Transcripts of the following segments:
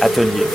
Atelier.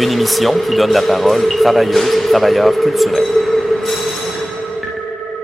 Une émission qui donne la parole aux travailleuses et travailleurs culturels.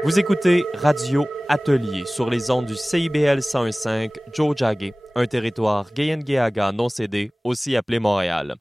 Vous écoutez Radio Atelier sur les ondes du CIBL 101.5 Joe Jagge, un territoire Gayengeaga non cédé, aussi appelé Montréal.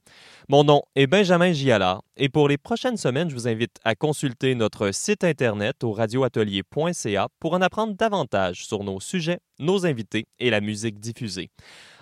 Mon nom est Benjamin Giala et pour les prochaines semaines, je vous invite à consulter notre site internet au radioatelier.ca pour en apprendre davantage sur nos sujets, nos invités et la musique diffusée.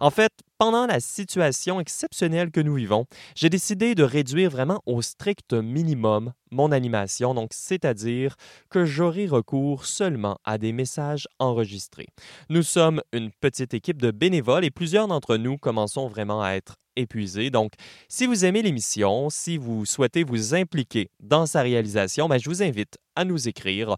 En fait, pendant la situation exceptionnelle que nous vivons, j'ai décidé de réduire vraiment au strict minimum mon animation, donc c'est-à-dire que j'aurai recours seulement à des messages enregistrés. Nous sommes une petite équipe de bénévoles et plusieurs d'entre nous commençons vraiment à être épuisés. Donc, si vous aimez l'émission, si vous souhaitez vous impliquer dans sa réalisation, ben, je vous invite à nous écrire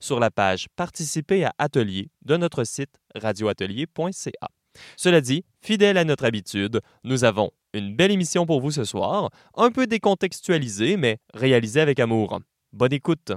sur la page Participer à Atelier de notre site radioatelier.ca. Cela dit, fidèle à notre habitude, nous avons une belle émission pour vous ce soir, un peu décontextualisée, mais réalisée avec amour. Bonne écoute!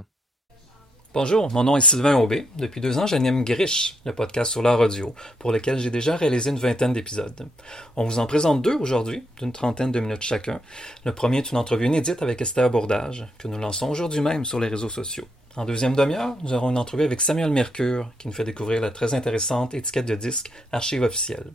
Bonjour, mon nom est Sylvain Aubé. Depuis deux ans, j'anime Grish, le podcast sur l'art audio, pour lequel j'ai déjà réalisé une vingtaine d'épisodes. On vous en présente deux aujourd'hui, d'une trentaine de minutes chacun. Le premier est une entrevue inédite avec Esther Bourdage, que nous lançons aujourd'hui même sur les réseaux sociaux. En deuxième demi-heure, nous aurons une entrevue avec Samuel Mercure, qui nous fait découvrir la très intéressante étiquette de disque Archive officielle.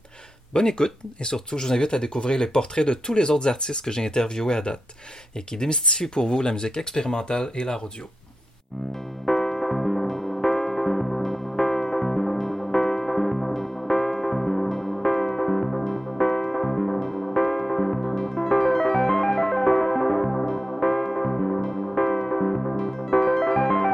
Bonne écoute, et surtout, je vous invite à découvrir les portraits de tous les autres artistes que j'ai interviewés à date, et qui démystifient pour vous la musique expérimentale et l'art audio.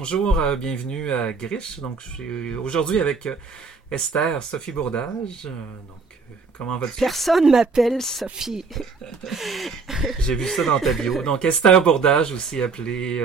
Bonjour, euh, bienvenue à Grish. Donc, je suis aujourd'hui avec euh, Esther Sophie Bourdage. Euh, donc, comment vas-tu? Personne m'appelle Sophie. J'ai vu ça dans ta bio. Donc, Esther Bourdage, aussi appelée,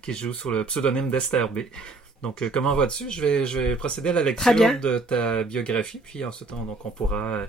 qui joue sur le pseudonyme d'Esther B. Donc, comment vas-tu? Je vais, je vais procéder à la lecture de ta biographie, puis ensuite, donc, on pourra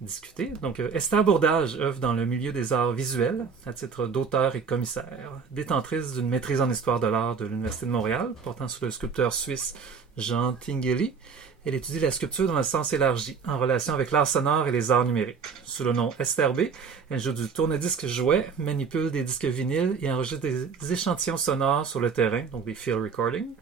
discuter. Donc, euh, Esther Bourdage œuvre dans le milieu des arts visuels à titre d'auteur et commissaire, détentrice d'une maîtrise en histoire de l'art de l'Université de Montréal, portant sur le sculpteur suisse Jean Tinguely. Elle étudie la sculpture dans un sens élargi, en relation avec l'art sonore et les arts numériques. Sous le nom Esther B, elle joue du tourne-disque jouet, manipule des disques vinyles et enregistre des échantillons sonores sur le terrain, donc des field recordings.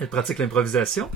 Elle pratique l'improvisation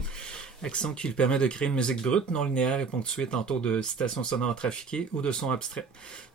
action qui lui permet de créer une musique brute, non linéaire et ponctuée tantôt de citations sonores trafiquées ou de sons abstraits.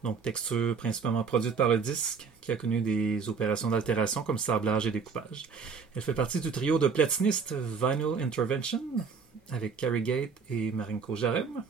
Donc texture principalement produite par le disque, qui a connu des opérations d'altération comme sablage et découpage. Elle fait partie du trio de platinistes Vinyl Intervention, avec Carrie Gate et Marinko Jarem.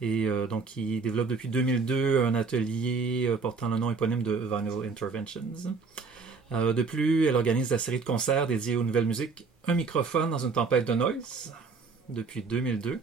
Et euh, donc, il développe depuis 2002 un atelier euh, portant le nom éponyme de Vinyl Interventions. Euh, de plus, elle organise la série de concerts dédiés aux nouvelles musiques Un microphone dans une tempête de noise, depuis 2002.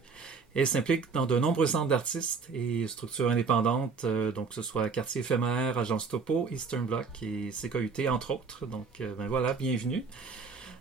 Et s'implique dans de nombreux centres d'artistes et structures indépendantes, euh, donc que ce soit Quartier éphémère, Agence Topo, Eastern Bloc et CKUT, entre autres. Donc, euh, ben voilà, bienvenue.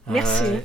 Merci. Euh,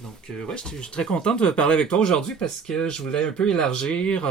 donc, ouais, je suis très contente de parler avec toi aujourd'hui parce que je voulais un peu élargir,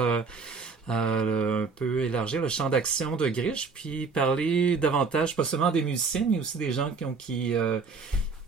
un peu élargir le champ d'action de Grish, puis parler davantage, pas seulement des musiciens, mais aussi des gens qui, ont, qui,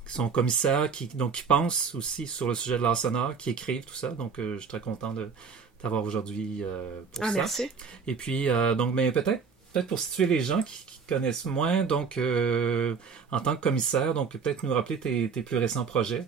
qui sont commissaires, qui, donc, qui pensent aussi sur le sujet de l'art sonore, qui écrivent tout ça. Donc, euh, je suis très content de t'avoir aujourd'hui euh, pour ah, ça. Merci. Et puis, euh, donc, mais peut-être peut-être pour situer les gens qui, connaissent moins, donc, en tant que commissaire, donc, peut-être nous rappeler tes, tes plus récents projets.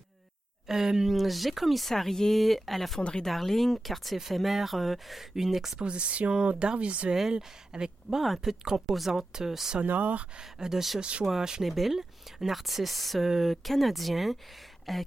Euh, j'ai commissarié à la Fonderie Darling, quartier éphémère, euh, une exposition d'art visuel avec bon, un peu de composantes euh, sonores de Joshua Schnebel, un artiste canadien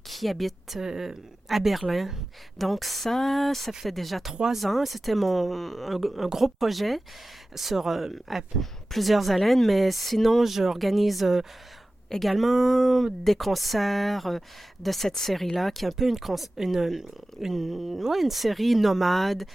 qui habite à Berlin. Donc ça, ça fait déjà trois ans. C'était mon un, gros projet sur plusieurs haleines, mais sinon j'organise également des concerts euh, de cette série-là, qui est un peu une, série nomade,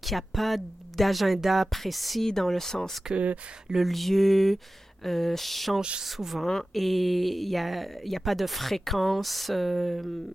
qui n'a pas d'agenda précis dans le sens que le lieu euh, change souvent et il n'y a, pas de fréquence. Euh,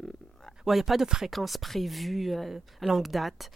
il n'y a pas de fréquence prévue à longue date.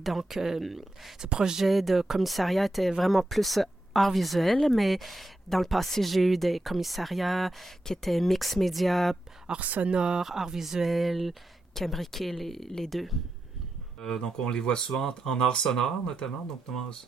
Donc, ce projet de commissariat était vraiment plus art visuel, mais dans le passé, j'ai eu des commissariats qui étaient mix média, art sonore, art visuel, qui imbriquaient les, deux. Euh, donc, on les voit souvent en art sonore, notamment, donc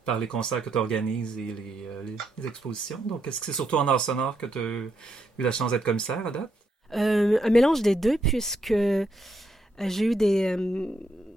par les concerts que tu organises et euh, les, expositions. Donc, est-ce que c'est surtout en art sonore que tu as eu la chance d'être commissaire à date? Euh, un mélange des deux, puisque j'ai eu des,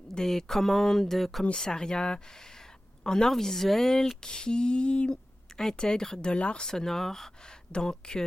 des commandes de commissariat en art visuel qui intègrent de l'art sonore, donc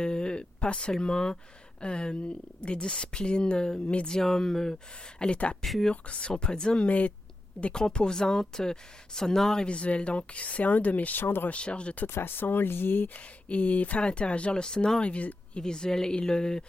pas seulement euh, des disciplines euh, médium euh, à l'état pur, si on peut dire, mais des composantes sonores et visuelles. Donc, c'est un de mes champs de recherche de toute façon, lié et faire interagir le sonore et, visuel. Et le,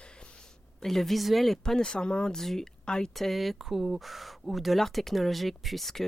le visuel n'est pas nécessairement du high-tech ou, ou de l'art technologique, puisque,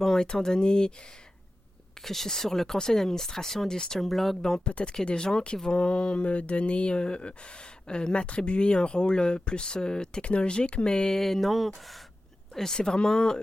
bon, étant donné que je suis sur le conseil d'administration d'Eastern Bloc, bon, peut-être qu'il y a des gens qui vont me donner euh, m'attribuer un rôle euh, plus euh, technologique, mais non, c'est vraiment,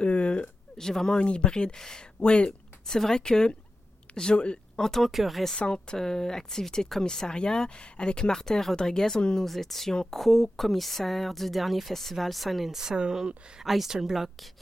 j'ai vraiment un hybride. Oui, c'est vrai que je, en tant que récente activité de commissariat, avec Martin Rodriguez, nous étions co-commissaires du dernier festival Sun and Sound à Eastern Bloc.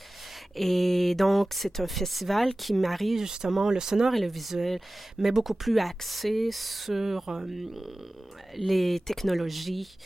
Et donc, c'est un festival qui marie justement le sonore et le visuel, mais beaucoup plus axé sur euh, les technologies,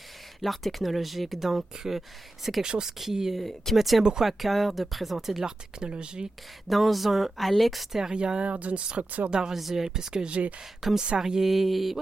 l'art technologique. Donc, euh, c'est quelque chose qui, euh, qui me tient beaucoup à cœur de présenter de l'art technologique dans un, à l'extérieur d'une structure d'art visuel, puisque j'ai commissarié,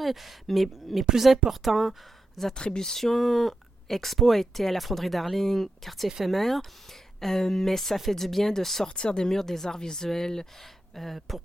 mes plus importantes attributions Expo a été à la Fonderie Darling, quartier éphémère. Euh, mais ça fait du bien de sortir des murs des arts visuels euh, pour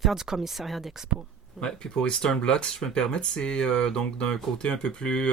faire du commissariat d'expo. Ouais, puis pour Eastern Bloc, si je peux me permettre, c'est euh, donc d'un côté un peu plus,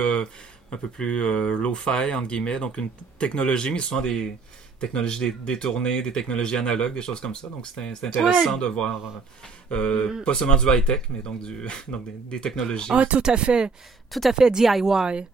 un peu plus low-fi, entre guillemets, donc une technologie, mais souvent des technologies détournées, des technologies analogues, des choses comme ça. Donc c'est intéressant de voir, mm-hmm. pas seulement du high-tech, mais donc, du, donc des, des technologies. Ah, tout à fait, tout à fait DIY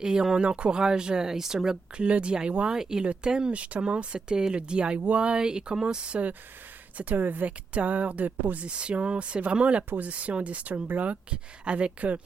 et on encourage à Eastern Bloc le DIY. Et le thème, justement, c'était le DIY et comment c'était un vecteur de position. C'est vraiment la position d'Eastern Bloc avec euh,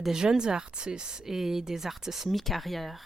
des jeunes artistes et des artistes mi-carrière.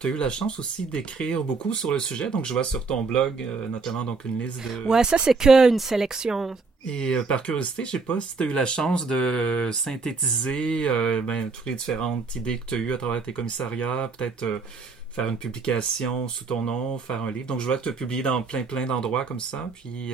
Tu as eu la chance aussi d'écrire beaucoup sur le sujet, donc je vois sur ton blog euh, notamment donc une liste de... Ouais, ça c'est qu'une sélection. Et euh, par curiosité, je sais pas si tu as eu la chance de synthétiser euh, ben, toutes les différentes idées que tu as eues à travers tes commissariats, peut-être faire une publication sous ton nom, faire un livre. Donc je vois que tu as publié dans plein plein d'endroits comme ça. Puis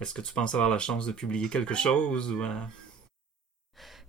est-ce que tu penses avoir la chance de publier quelque chose ou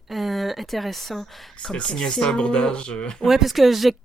intéressant. Comme signer ça abordage. Ouais, parce que j'ai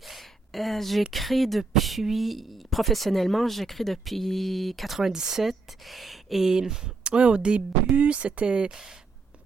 j'écris depuis professionnellement, j'écris depuis 97 et Ouais, au début, c'était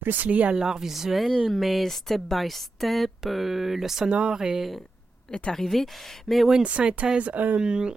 plus lié à l'art visuel, mais step by step, euh, le sonore est, est arrivé. Mais ouais, une synthèse. Euh,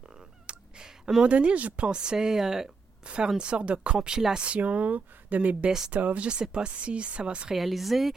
à un moment donné, je pensais euh, faire une sorte de compilation de mes best-of. Je ne sais pas si ça va se réaliser,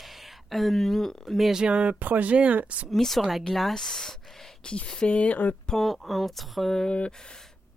mais j'ai un projet mis sur la glace qui fait un pont entre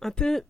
un peu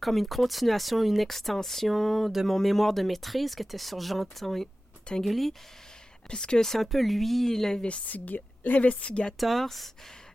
comme une continuation, une extension de mon mémoire de maîtrise qui était sur Jean Tinguely, puisque c'est un peu lui l'investigateur,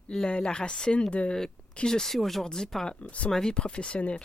la, racine de qui je suis aujourd'hui sur ma vie professionnelle.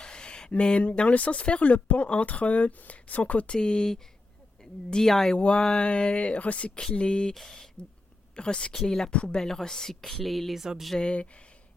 Mais dans le sens faire le pont entre son côté DIY, recycler, recycler la poubelle, recycler les objets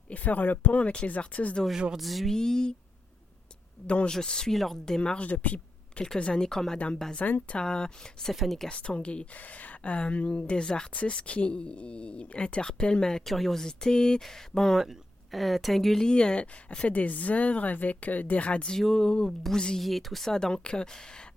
et faire le pont avec les artistes d'aujourd'hui dont je suis leur démarche depuis quelques années comme Madame Bazanta, Stéphanie Gastonguay, euh, des artistes qui interpellent ma curiosité. Euh, Tinguely a, fait des œuvres avec euh, des radios bousillées, tout ça. Donc,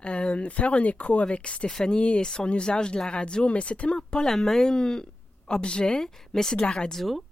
faire un écho avec Stéphanie et son usage de la radio, mais c'est tellement pas le même objet, mais c'est de la radio.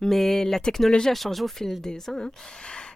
Mais la technologie a changé au fil des ans. Hein.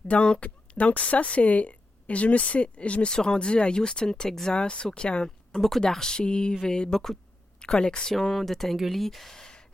Donc, donc ça, c'est... Je me, suis, je me suis rendue à Houston, Texas, où il y a beaucoup d'archives et beaucoup de collections de Tinguely.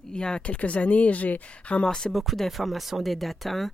Il y a quelques années, j'ai ramassé beaucoup d'informations, des datas.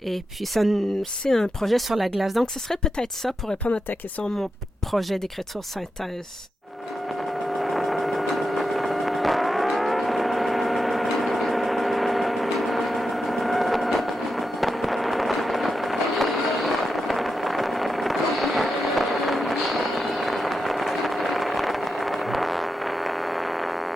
Et puis, c'est un projet sur la glace. Donc, ce serait peut-être ça, pour répondre à ta question, mon projet d'écriture synthèse.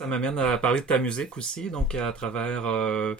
Ça m'amène à parler de ta musique aussi, donc à travers euh,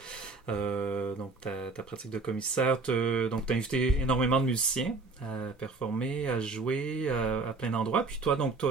euh, donc ta, pratique de commissaire. donc tu as invité énormément de musiciens à performer, à jouer à, plein d'endroits. Puis toi, donc tu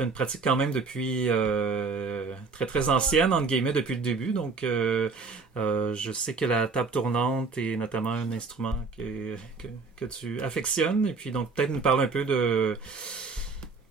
as une pratique quand même depuis euh, très très ancienne, entre guillemets, depuis le début. Donc je sais que la table tournante est notamment un instrument que, que, que tu affectionnes. Et puis donc peut-être nous parler un peu de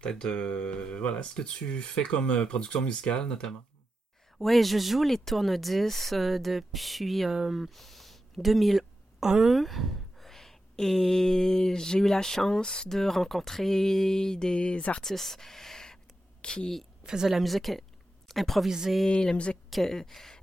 peut-être voilà ce que tu fais comme euh, production musicale notamment. Oui, je joue les tourne-disques euh, depuis 2001 euh, et j'ai eu la chance de rencontrer des artistes qui faisaient la musique improvisée, la musique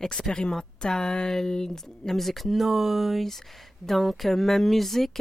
expérimentale, la musique noise. Donc ma musique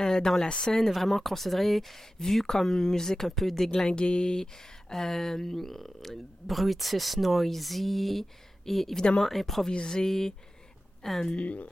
euh, dans la scène, vraiment considérée, vue comme musique un peu déglinguée, euh, bruitiste, noisy, et évidemment improvisée. Euh,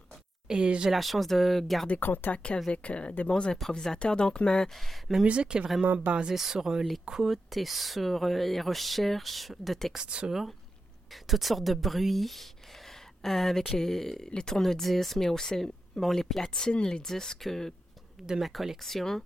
et j'ai la chance de garder contact avec euh, des bons improvisateurs. Donc ma, ma musique est vraiment basée sur l'écoute et sur les recherches de textures, toutes sortes de bruits, avec les, les tourne-disques, mais aussi bon, les platines, les disques de ma collection.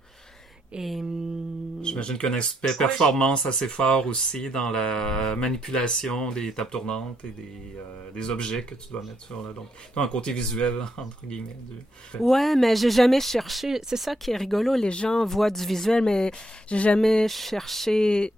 Et... Hum, J'imagine qu'il y a un aspect performance assez fort aussi dans la manipulation des tables tournantes et des, euh, des objets que tu dois mettre sur là. Donc, un côté visuel, entre guillemets. Du... Ouais, mais j'ai jamais cherché. C'est ça qui est rigolo. Les gens voient du visuel, mais j'ai jamais cherché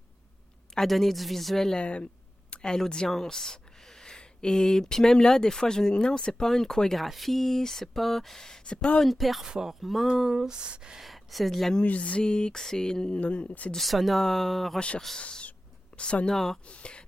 à donner du visuel à l'audience. Et puis même là, des fois, je me dis non, c'est pas une chorégraphie, c'est pas, c'est pas une performance, c'est de la musique, c'est, c'est du sonore, recherche sonore.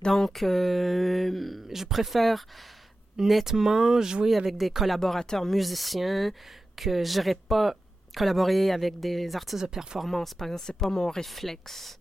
Donc, euh, je préfère nettement jouer avec des collaborateurs musiciens que j'irai pas collaborer avec des artistes de performance. Par exemple, c'est pas mon réflexe.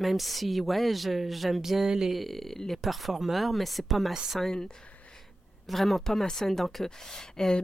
Même si, ouais, j'aime bien les, les performeurs, mais c'est pas ma scène. Vraiment pas ma scène. Donc, euh,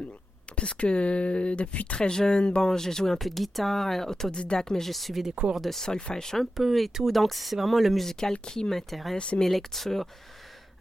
puisque depuis très jeune, bon, j'ai joué un peu de guitare, euh, autodidacte, mais j'ai suivi des cours de solfège un peu et tout. Donc, c'est vraiment le musical qui m'intéresse et mes lectures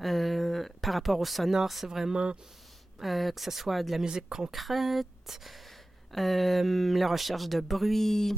euh, par rapport au sonore, c'est vraiment que ce soit de la musique concrète, la recherche de bruit,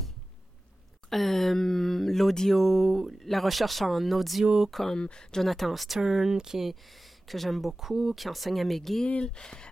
euh, l'audio, la recherche en audio comme Jonathan Stern, qui que j'aime beaucoup, qui enseigne à McGill.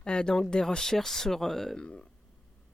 Euh, donc, des recherches sur euh,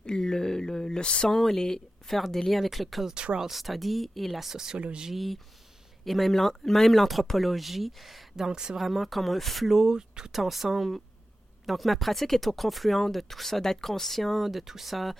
le, le, le, son, les, faire des liens avec le cultural study et la sociologie et même l'anthropologie. Donc, c'est vraiment comme un flow tout ensemble. Donc, ma pratique est au confluent de tout ça, d'être conscient de tout ça,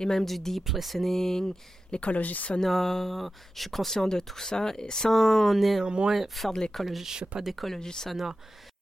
et même du deep listening, l'écologie sonore. Je suis conscient de tout ça, sans néanmoins faire de l'écologie. Je ne fais pas d'écologie sonore.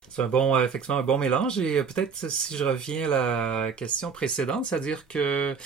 C'est un bon, effectivement, un bon mélange. Et euh, peut-être si je reviens à la question précédente, c'est-à-dire que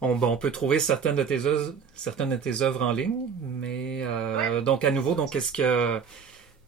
on, bon, on, peut trouver certaines de tes œuvres, certaines de tes œuvres en ligne, mais euh, donc à nouveau, donc est-ce que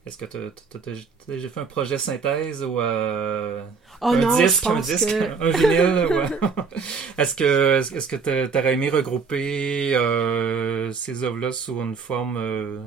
est-ce que tu as, fait un projet synthèse ou euh, oh un disque, un disque, un vinyle? Est-ce que est-ce que tu aurais aimé regrouper euh, ces œuvres-là sous une forme, euh,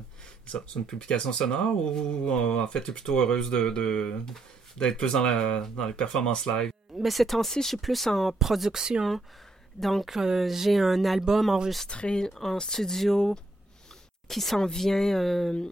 sous une publication sonore ou en fait tu es plutôt heureuse de, d'être plus dans, la, dans les performances live? Mais ces temps-ci, je suis plus en production. Donc, j'ai un album enregistré en studio qui s'en vient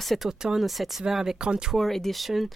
cet automne ou cet hiver avec Contour Edition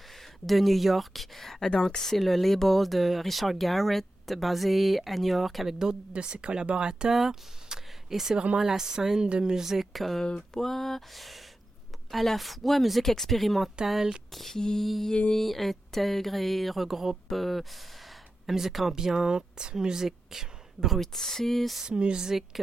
de New York. Euh, donc, c'est le label de Richard Garrett, basé à New York avec d'autres de ses collaborateurs. Et c'est vraiment la scène de musique, euh, à la fois musique expérimentale qui intègre et regroupe euh, la musique ambiante, musique bruitiste, musique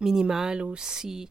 minimale aussi.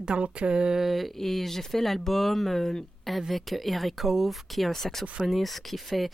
Donc, euh, et j'ai fait l'album euh, avec Eric Cove, qui est un saxophoniste qui fait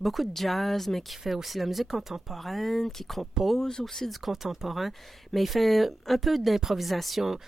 beaucoup de jazz, mais qui fait aussi la musique contemporaine, qui compose aussi du contemporain, mais il fait un peu d'improvisation.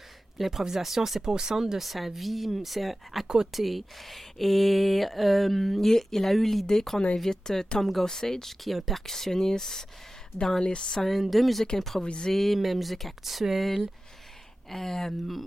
L'improvisation, c'est pas au centre de sa vie, c'est à côté. Et euh, il, a eu l'idée qu'on invite Tom Gossage, qui est un percussionniste dans les scènes de musique improvisée, mais musique actuelle.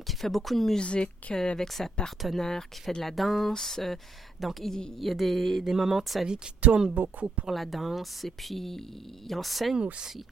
Qui fait beaucoup de musique avec sa partenaire, qui fait de la danse. donc, il, y a des, des, moments de sa vie qui tournent beaucoup pour la danse et puis il enseigne aussi.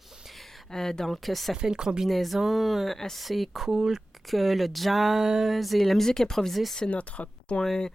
donc, ça fait une combinaison assez cool que le jazz et la musique improvisée, c'est notre point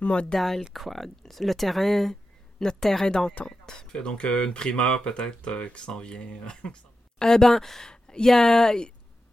modal, quoi. Le terrain, notre terrain d'entente. Donc, euh, une primeur peut-être euh, qui s'en vient. euh, ben, il y a.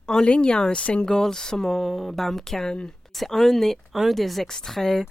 En ligne, il y a un single sur mon Bandcamp. C'est un, des extraits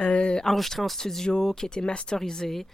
euh, enregistrés en studio qui a été masterisé.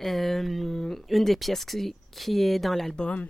une des pièces qui, est dans l'album.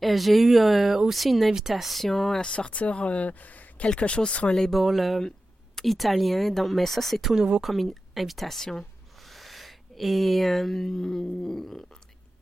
J'ai eu aussi une invitation à sortir quelque chose sur un label italien. Donc, mais ça, c'est tout nouveau comme une invitation. Euh,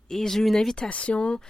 et j'ai eu une invitation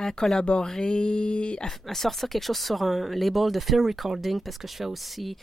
à collaborer, à, sortir quelque chose sur un label de film recording parce que je fais aussi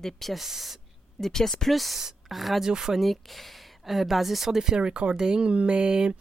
des pièces, des pièces plus radiophoniques euh, basées sur des film recording, mais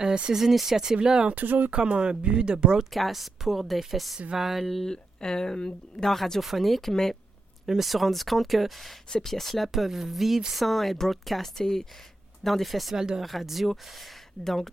euh, ces initiatives-là ont toujours eu comme un but de broadcast pour des festivals d'art radiophonique, mais je me suis rendu compte que ces pièces-là peuvent vivre sans être broadcastées dans des festivals de radio. Donc,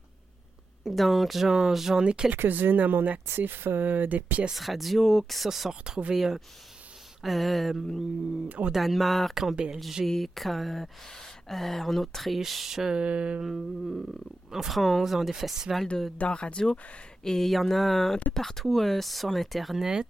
donc j'en ai quelques-unes à mon actif, euh, des pièces radio qui se sont retrouvées euh, euh, au Danemark, en Belgique, en Autriche, en France, dans des festivals d'art radio. Et il y en a un peu partout sur l'Internet.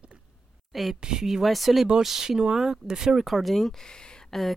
Et puis, ouais, ce label chinois de Fear Recording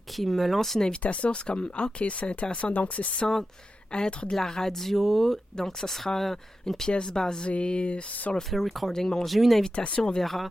qui me lance une invitation, c'est comme, ah, ok, c'est intéressant. Donc, c'est sans être de la radio. Donc, ce sera une pièce basée sur le Fear Recording. Bon, j'ai une invitation, on verra.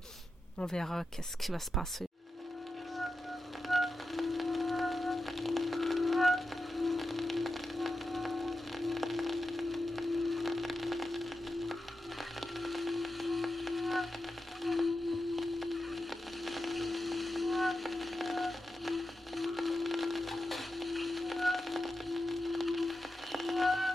On verra qu'est-ce qui va se passer.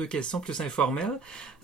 Deux questions plus informelles.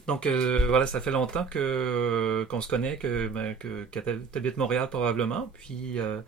Donc euh, voilà, ça fait longtemps que qu'on se connaît, que ben, que, tu habites Montréal probablement. Puis euh,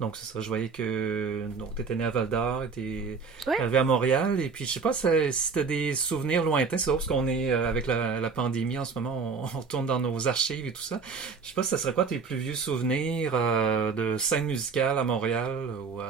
donc c'est ça, je voyais que donc étais né à Val d'Or, tu arrivé à Montréal. Et puis je sais pas si as des souvenirs lointains, c'est parce qu'on est euh, avec la, pandémie en ce moment, on, retourne dans nos archives et tout ça. Je sais pas si ça serait quoi tes plus vieux souvenirs de scène musicale à Montréal ou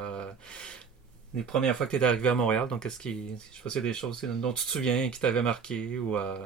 les premières fois que tu es arrivé à Montréal. Donc, est-ce qu'il, je sais des choses dont tu te souviens qui t'avaient marqué ou. Euh,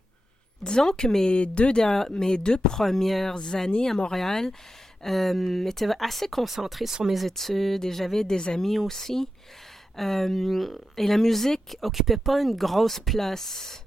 Disons que mes deux, mes deux premières années à Montréal euh, étaient assez concentrées sur mes études et j'avais des amis aussi. Euh, et la musique occupait pas une grosse place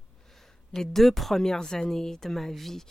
les deux premières années de ma vie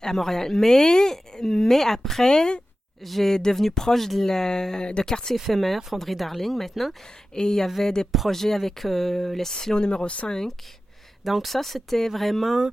à Montréal. Mais, mais après, j'ai devenu proche de, quartier éphémère, Fonderie Darling maintenant, et il y avait des projets avec euh, le silo numéro 5. Donc ça, c'était vraiment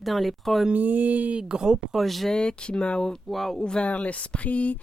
dans les premiers gros projets qui m'ont ouvert l'esprit.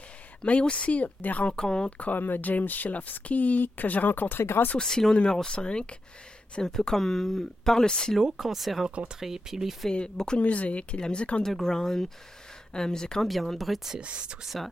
Mais il y a aussi des rencontres comme James Shilowski, que j'ai rencontré grâce au silo numéro 5. C'est un peu comme par le silo qu'on s'est rencontrés. Puis lui, il fait beaucoup de musique, de la musique underground. Musique ambiante, Brutus, tout ça.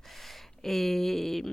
Et,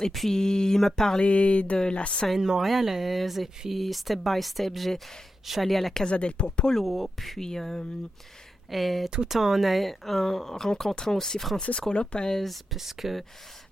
et puis, il m'a parlé de la scène montréalaise. Et puis, step by step, je suis allée à la Casa del Popolo. Puis, euh, tout en, en, rencontrant aussi Francisco Lopez, puisque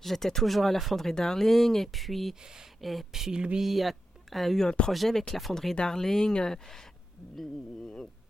j'étais toujours à la Fonderie Darling. Et puis, et puis lui a, a eu un projet avec la Fonderie Darling. Euh,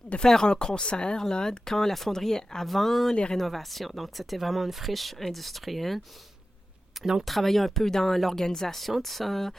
de faire un concert là, quand la fonderie avant les rénovations. Donc, c'était vraiment une friche industrielle. Donc, travailler un peu dans l'organisation de ça.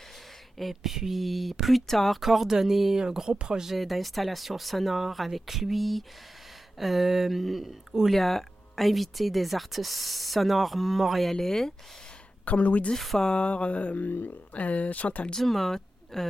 Et puis, plus tard, coordonner un gros projet d'installation sonore avec lui, euh, où il a invité des artistes sonores montréalais, comme Louis Dufort, euh, euh, Chantal Dumas,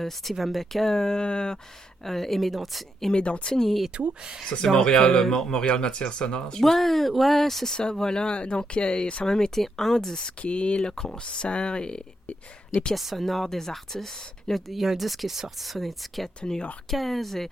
Steven Becker, Aimé, Dantini et tout. Ça, c'est Montréal, Montréal Matière Sonore. Ouais, ouais, c'est ça, voilà. Donc, ça a même été en disqué, le concert et les pièces sonores des artistes. il y a un disque qui est sorti sur une étiquette new-yorkaise. Et...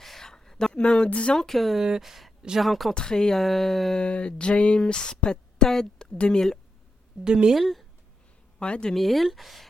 Donc, mais disons que j'ai rencontré James peut-être 2000. 2000 Ouais, 2000.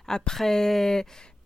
Après, euh,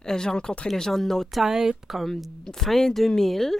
j'ai rencontré les gens de No Type comme fin 2000.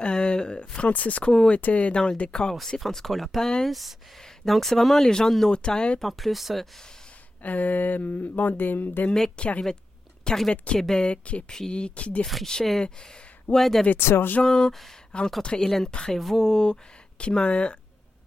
Euh, Francisco était dans le décor aussi, Francisco Lopez. Donc, c'est vraiment les gens de No Type. En plus, euh, bon, des, mecs qui arrivaient, qui arrivaient de Québec et puis qui défrichaient. Ouais, David Surgeon, rencontré Hélène Prévost, qui m'a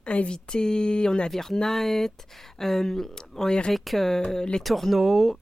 invité au navire net, euh, Eric euh, Les Tourneaux.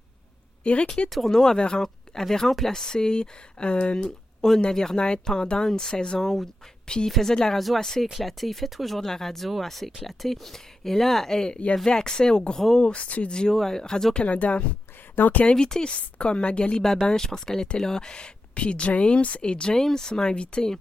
Éric Les avait, remplacé euh, au navire net pendant une saison, puis il faisait de la radio assez éclatée. Il fait toujours de la radio assez éclatée. Et là, eh, il avait accès au gros studio Radio-Canada. Donc, il a invité comme Magali Babin, je pense qu'elle était là, puis James, et James m'a invité.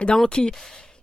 Donc, il,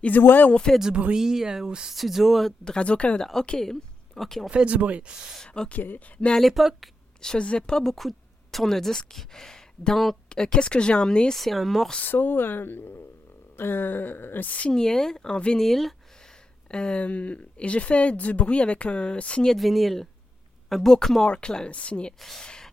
il dit Ouais, on fait du bruit euh, au studio de Radio-Canada. OK, OK, on fait du bruit. OK. Mais à l'époque, je faisais pas beaucoup de tourne-disques. Donc, euh, qu'est-ce que j'ai emmené? C'est un morceau, euh, un, signet en vinyle. et j'ai fait du bruit avec un signet de vinyle. Un bookmark, là, un signet.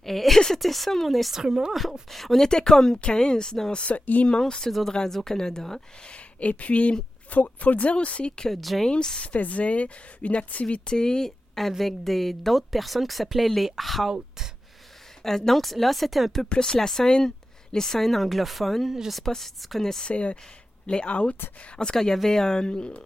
Et c'était ça mon instrument. On était comme 15 dans ce immense studio de Radio-Canada. Et puis, faut, faut le dire aussi que James faisait une activité avec d'autres personnes qui s'appelaient les Out. Euh, donc là, c'était un peu plus la scène, les scènes anglophones. Je ne sais pas si tu connaissais euh, les Out. En tout cas, il y avait... Euh,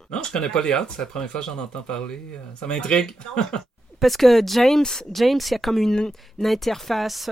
non, je connais pas les Out. C'est la première fois que j'en entends parler. ça m'intrigue. Parce que James, James, il y a comme une interface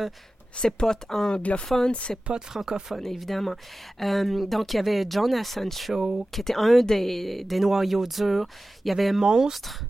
ses potes anglophones, ses potes francophones, évidemment. Euh, donc, il y avait John Sancho, qui était un des, des, noyaux durs. Il y avait Monstre.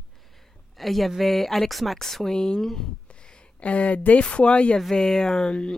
Il y avait Alex McSween. Euh, des fois, il y avait euh,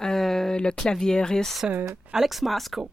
le claviériste Alex Masco.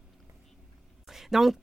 Donc,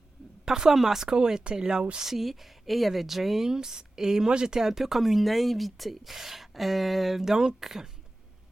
parfois, Masco était là aussi. Et il y avait James. Et moi, j'étais un peu comme une invitée. donc,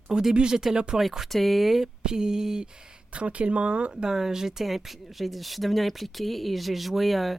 au début, j'étais là pour écouter, puis tranquillement, ben, j'étais je suis devenue impliquée et j'ai joué euh,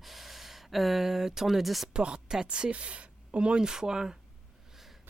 euh, tourne-disque portatif au moins une fois.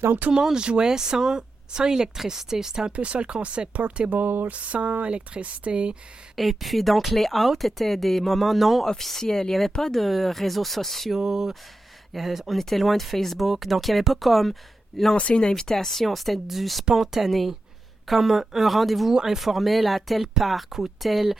Donc, tout le monde jouait sans, sans électricité. C'était un peu ça le concept, portable, sans électricité. Et puis, donc, les out étaient des moments non officiels. Il n'y avait pas de réseaux sociaux. Euh, on était loin de Facebook. Donc, il n'y avait pas comme lancer une invitation, c'était du spontané, comme un, rendez-vous informel à tel parc ou tel,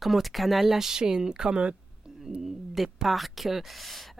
comme au canal La Chine, comme des parcs,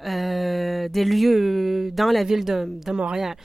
euh, des lieux dans la ville de, Montréal.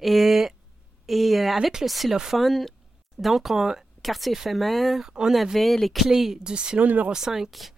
Et, euh, avec le xylophone, donc en quartier éphémère, on avait les clés du silo numéro 5.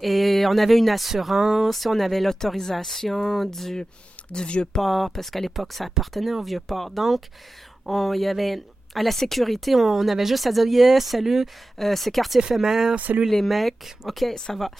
Et on avait une assurance, on avait l'autorisation du, du vieux port, parce qu'à l'époque, ça appartenait au vieux port. Donc, on, il y avait à la sécurité, on, avait juste à dire yes, salut, euh, c'est quartier éphémère, salut les mecs, ok, ça va.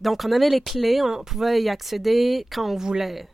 Donc, on avait les clés, on pouvait y accéder quand on voulait.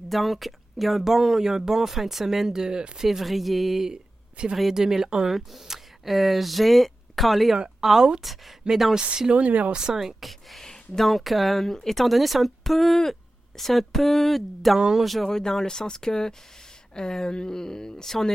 Donc, il y a un bon, il y a un bon fin de semaine de février, février 2001. Euh, j'ai collé un out, mais dans le silo numéro 5. Donc, euh, étant donné, c'est un peu c'est un peu dangereux dans le sens que euh, si on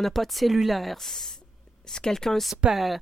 n'a pas de cellulaire, si, quelqu'un se perd,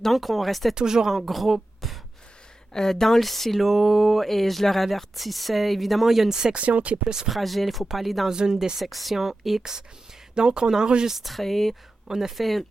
donc on restait toujours en groupe euh, dans le silo et je leur avertissais. Évidemment, il y a une section qui est plus fragile, il ne faut pas aller dans une des sections X. Donc on a enregistré, on a fait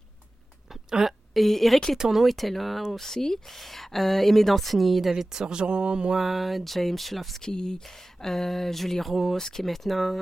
et Éric Letourneau était là aussi. Euh, Aimé Dantini, David Turgeon, moi, James Chulowski, euh, Julie Rose, qui est maintenant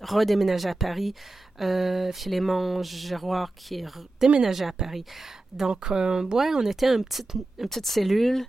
redéménagée à Paris. Euh, Philémon Giroir, qui est déménagé à Paris. Donc, euh, ouais, on était une petite, une petite cellule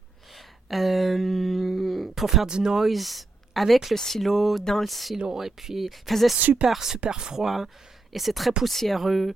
euh, pour faire du noise avec le silo, dans le silo. Et puis, il faisait super, super froid. Et c'est très poussiéreux.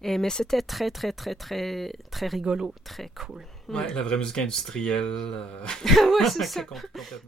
Et, mais c'était très, très, très, très, très rigolo, très cool. Ouais, la vraie musique industrielle. Euh... ouais, c'est ça. complètement.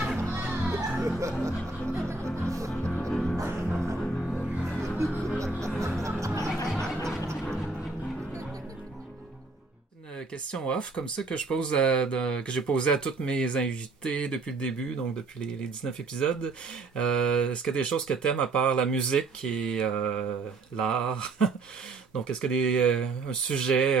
Question off comme ça que je pose que j'ai posé à toutes mes invités depuis le début, donc depuis les, 19 épisodes. Euh, est-ce qu'il y a des choses que tu aimes à part la musique et euh, l'art? donc est-ce qu'il y a des, euh, un sujet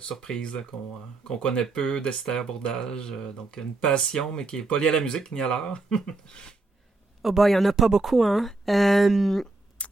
surprise qu'on qu'on connaît peu d'Esther Bourdage? donc une passion mais qui n'est pas liée à la musique ni à l'art? oh bah il n'y en a pas beaucoup, hein.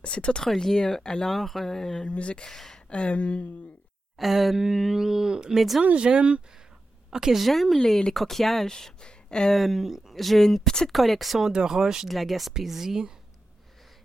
c'est tout relié à l'art, à la musique. Mais disons, j'aime. Ok, j'aime les, coquillages. Euh, j'ai une petite collection de roches de la Gaspésie.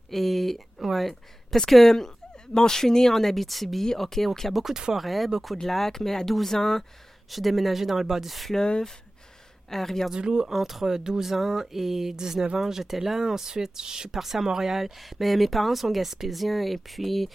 Et, ouais. Parce que, bon, je suis née en Abitibi, ok, donc il y a beaucoup de forêts, beaucoup de lacs, mais à 12 ans, je suis déménagée dans le bas du fleuve, à Rivière-du-Loup. Entre 12 ans et 19 ans, j'étais là. Ensuite, je suis partie à Montréal. Mais mes parents sont gaspésiens et puis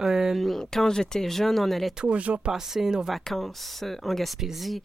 euh, quand j'étais jeune, on allait toujours passer nos vacances euh, en Gaspésie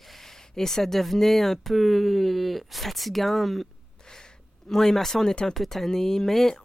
et ça devenait un peu fatigant. Moi et ma soeur, on était un peu tannés, mais,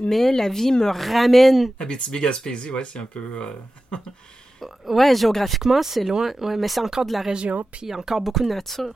mais la vie me ramène. Abitibi-Gaspésie, ouais, c'est un peu. Euh, ouais, géographiquement, c'est loin, ouais, mais c'est encore de la région, puis encore beaucoup de nature.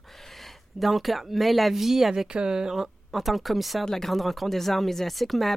Donc, mais la vie avec, en, en, tant que commissaire de la Grande Rencontre des Arts médiatiques m'a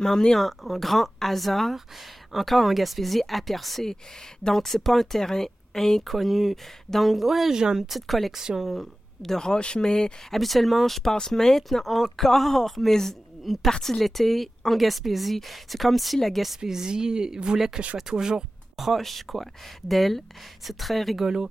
m'a en, grand hasard, encore en Gaspésie, à percer. Donc, c'est pas un terrain inconnu. Donc, ouais, j'ai une petite collection de roches, mais habituellement, je passe maintenant encore mais une partie de l'été en Gaspésie. C'est comme si la Gaspésie voulait que je sois toujours proche, quoi, d'elle. C'est très rigolo.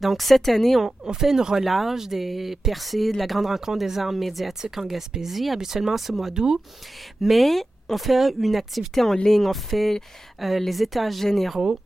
Donc, cette année, on, fait une relâche des percées de la grande rencontre des arts médiatiques en Gaspésie, habituellement ce mois d'août. Mais on fait une activité en ligne, on fait euh, les états généraux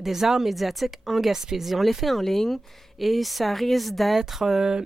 des arts médiatiques en Gaspésie. On les fait en ligne et ça risque d'être euh,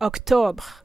octobre.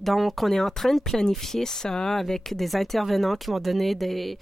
Donc, on est en train de planifier ça avec des intervenants qui vont donner des,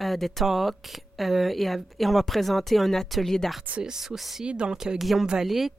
euh, des talks et, on va présenter un atelier d'artistes aussi. Donc, Guillaume Vallée,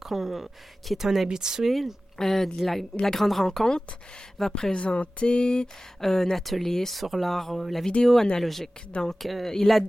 qui est un habitué, euh, la, grande rencontre va présenter euh, un atelier sur l'art, euh, la vidéo analogique. Donc, il a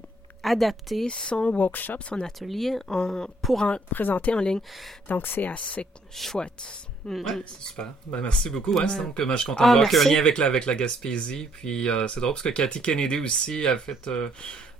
adapté son workshop, son atelier, en, pour en présenter en ligne. Donc, c'est assez chouette. Mm, ouais, c'est super. Ben, merci beaucoup. Donc, moi, je suis content de ah, voir qu'il y a un lien avec la, avec la Gaspésie. Puis, c'est drôle parce que Cathy Kennedy aussi a fait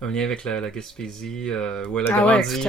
un lien avec la, Gaspésie, euh, où elle a ah grandi.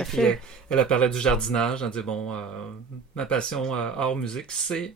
elle, a parlé du jardinage. Elle a dit Bon, euh, ma passion euh, hors musique, c'est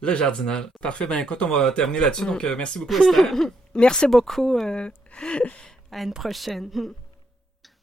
le jardinage. Parfait. Ben écoute, on va terminer là-dessus. Donc, merci beaucoup, Esther. merci beaucoup. à une prochaine.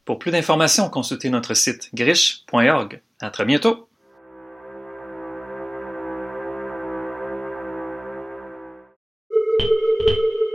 Pour plus d'informations, consultez notre site griche.org. À très bientôt.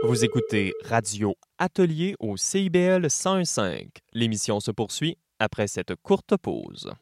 Vous écoutez Radio Atelier au CIBL 101.5. L'émission se poursuit après cette courte pause.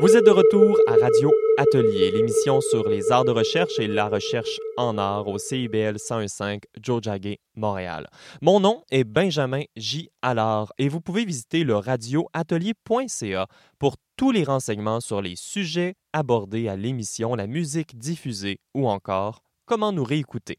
Vous êtes de retour à Radio Atelier, l'émission sur les arts de recherche et la recherche en art au CIBL 101.5 Jojage, Montréal. Mon nom est Benjamin J. Allard et vous pouvez visiter le radioatelier.ca pour tous les renseignements sur les sujets abordés à l'émission, la musique diffusée ou encore comment nous réécouter.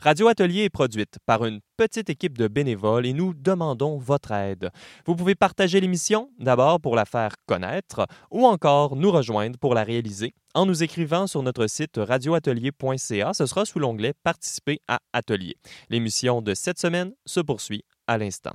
Radio Atelier est produite par une petite équipe de bénévoles et nous demandons votre aide. Vous pouvez partager l'émission, d'abord pour la faire connaître, ou encore nous rejoindre pour la réaliser en nous écrivant sur notre site radioatelier.ca. Ce sera sous l'onglet Participer à Atelier. L'émission de cette semaine se poursuit à l'instant.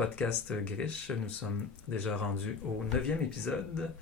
Podcast Grish. Nous sommes déjà rendus au neuvième épisode.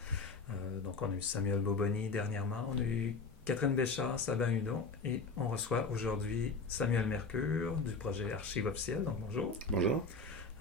Euh, donc, on a eu Samuel Boboni dernièrement, on a eu Catherine Béchard, Sabin Hudon, et on reçoit aujourd'hui Samuel Mercure du projet Archive officielle. Donc, bonjour. Bonjour.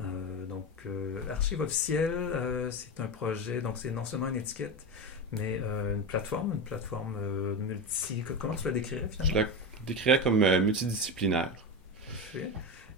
Euh, donc, euh, Archive officielle, c'est un projet, donc c'est non seulement une étiquette, mais une plateforme, une plateforme multi. Comment tu la décrirais finalement? Je la décrirais comme multidisciplinaire. Parfait.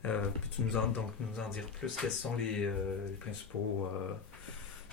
Peux-tu nous en, donc, nous en dire plus Quels sont les, les principaux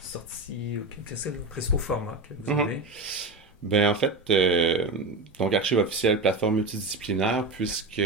sorties, quels sont les principaux formats que vous mhm. avez? Ben, en fait, euh, donc Archive officielle, plateforme multidisciplinaire, puisque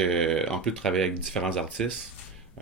en plus de travailler avec différents artistes,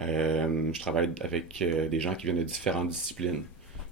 euh, je travaille avec euh, des gens qui viennent de différentes disciplines.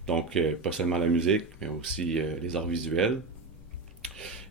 Donc, pas seulement la musique, mais aussi les arts visuels.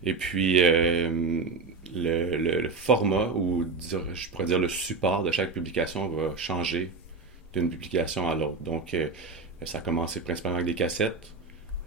Et puis, le, format, ou je pourrais dire le support de chaque publication va changer d'une publication à l'autre. Donc, ça a commencé principalement avec des cassettes.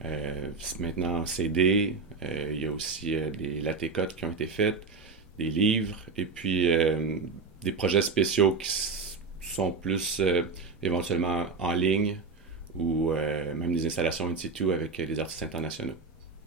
Euh, maintenant CD, euh, il y a aussi euh, des latécotes qui ont été faites, des livres, et puis des projets spéciaux qui sont plus éventuellement en ligne ou même des installations in situ avec des artistes internationaux.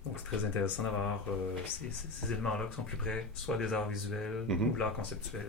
Donc c'est très intéressant d'avoir ces, éléments-là qui sont plus près, soit des arts visuels mm-hmm. ou de l'art conceptuel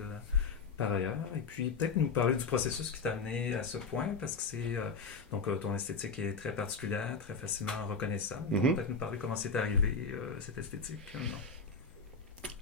par ailleurs. Et puis peut-être nous parler du processus qui t'a amené à ce point, parce que c'est euh, donc euh, ton esthétique est très particulière, très facilement reconnaissable. Mm-hmm. Peut-être nous parler comment c'est arrivé euh, cette esthétique.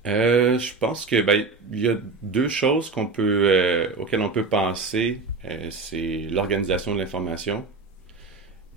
je pense que ben, il y a deux choses qu'on peut auxquelles on peut penser, c'est l'organisation de l'information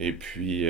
et puis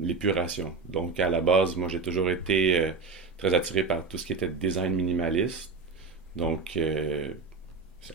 l'épuration. Donc à la base, moi j'ai toujours été très attiré par tout ce qui était design minimaliste. Donc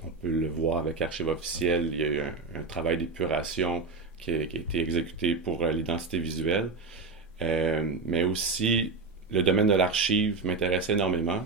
on peut le voir avec Archive officielle, il y a eu un, travail d'épuration qui, a été exécuté pour euh, l'identité visuelle. Euh, mais aussi, le domaine de l'archive m'intéresse énormément.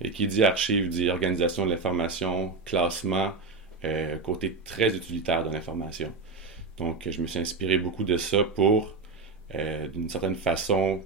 Et qui dit archive dit organisation de l'information, classement, euh, côté très utilitaire de l'information. Donc, je me suis inspiré beaucoup de ça pour, d'une certaine façon,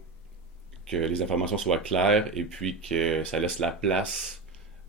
que les informations soient claires et puis que ça laisse la place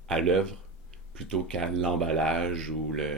à l'œuvre plutôt qu'à l'emballage ou le,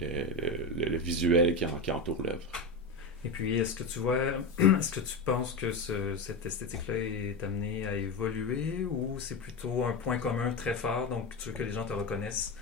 le, visuel qui, qui entoure l'œuvre. Et puis, est-ce que tu vois, est-ce que tu penses que cette esthétique-là est amenée à évoluer ou c'est plutôt un point commun très fort, donc tu veux que les gens te reconnaissent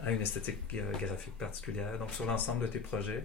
à une esthétique graphique particulière? Donc, sur l'ensemble de tes projets,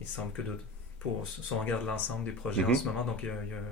il semble que de, pour, si on regarde l'ensemble des projets en mm-hmm. ce moment, donc il y a, il y a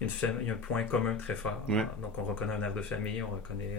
il y a un point commun très fort. Donc, on reconnaît un air de famille, on reconnaît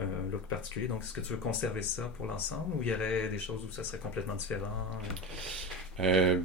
euh, un look particulier. Donc, est-ce que tu veux conserver ça pour l'ensemble ou il y aurait des choses où ça serait complètement différent? Euh,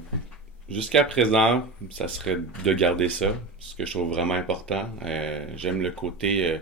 jusqu'à présent, ça serait de garder ça, ce que je trouve vraiment important. Euh, j'aime le côté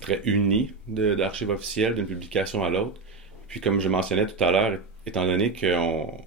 très uni d'archives officielles d'une publication à l'autre. Puis, comme je mentionnais tout à l'heure, étant donné qu'on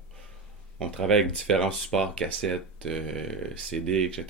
on travaille avec différents supports, cassettes, euh, CD, etc.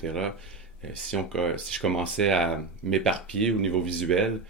Euh, si, on, si je commençais à m'éparpiller au niveau visuel,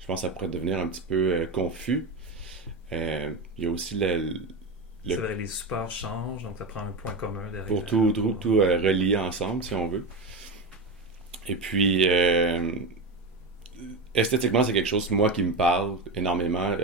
je pense que ça pourrait devenir un petit peu euh, confus. il y a aussi le, C'est vrai, les supports changent, donc ça prend un point commun derrière. Pour tout, tout, tout relier ensemble, si on veut. Et puis, esthétiquement, c'est quelque chose, moi, qui me parle énormément.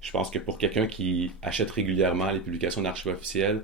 je pense que pour quelqu'un qui achète régulièrement les publications d'archives officielles,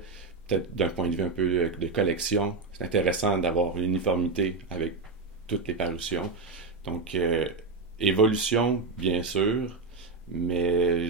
peut-être d'un point de vue un peu de collection, c'est intéressant d'avoir une uniformité avec toutes les parutions. Donc, euh, évolution, bien sûr, mais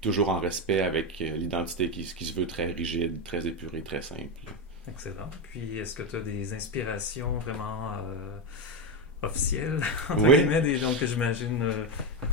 toujours en respect avec euh, l'identité qui, qui, se veut très rigide, très épurée, très simple. Excellent. Puis, est-ce que tu as des inspirations vraiment euh, officielles, oui. des gens que j'imagine,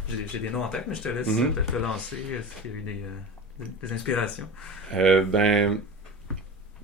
j'ai des noms en tête, mais je te laisse mm-hmm. te lancer. Est-ce qu'il y a eu des, des inspirations? ben,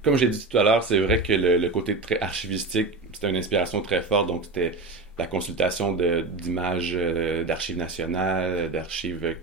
comme j'ai dit tout à l'heure, c'est vrai que le, côté très archivistique, c'était une inspiration très forte. Donc, c'était la consultation d'images euh, d'archives nationales, d'archives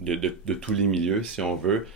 de, tous les milieux, si on veut.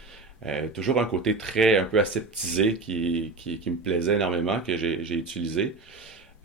Euh, toujours un côté très un peu aseptisé qui, qui, me plaisait énormément, que j'ai utilisé.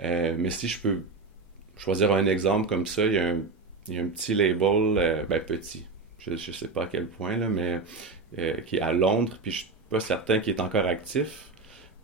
Euh, mais si je peux choisir un exemple comme ça, il y a un, il y a un petit label, ben petit, je ne sais pas à quel point, là, mais qui est à Londres, puis je pas certain qu'il est encore actif,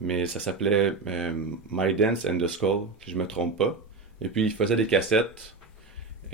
mais ça s'appelait euh, My Dance and the Skull, si je me trompe pas. Et puis, ils faisaient des cassettes.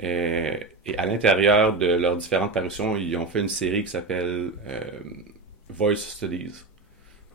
Et, à l'intérieur de leurs différentes parutions, ils ont fait une série qui s'appelle Voice Studies.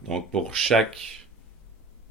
Donc, pour chaque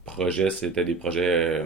projet, c'était des projets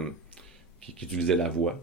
qui, utilisaient la voix.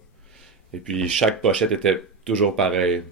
Et puis, chaque pochette était toujours pareil.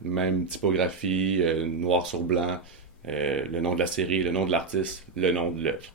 Même typographie, noir sur blanc, le nom de la série, le nom de l'artiste, le nom de l'œuvre.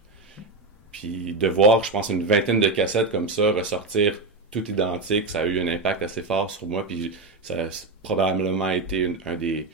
Puis de voir, je pense, une vingtaine de cassettes comme ça ressortir tout identique, ça a eu un impact assez fort sur moi. Puis ça a probablement été un des,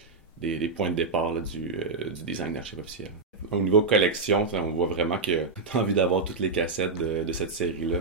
points de départ du, euh, du, design d'archives officiel. Au niveau collection, on voit vraiment que tu as envie d'avoir toutes les cassettes de, de cette série-là.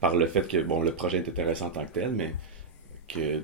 Par le fait que bon, le projet est intéressant en tant que tel, mais qu'ils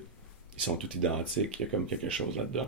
sont tous identiques, il y a comme quelque chose là-dedans.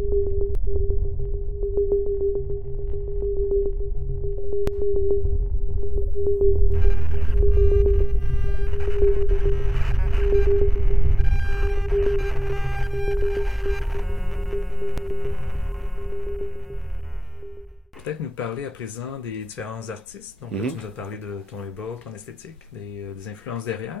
Différents artistes. Donc, mhm. tu nous as parlé de ton label, ton esthétique, des, euh, des influences derrière.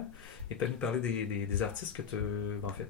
Et peut-être nous parler des, des, artistes que tu en fait,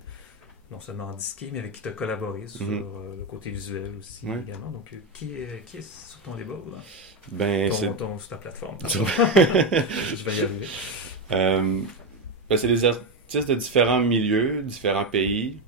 non seulement disqué, mais avec qui tu as collaboré sur mhm. euh, le côté visuel aussi également. Donc, euh, qui, est, qui est sur ton label là? Ben, ton, ton, sur ta plateforme. Je vais y arriver. Ben, c'est des artistes de différents milieux, différents pays,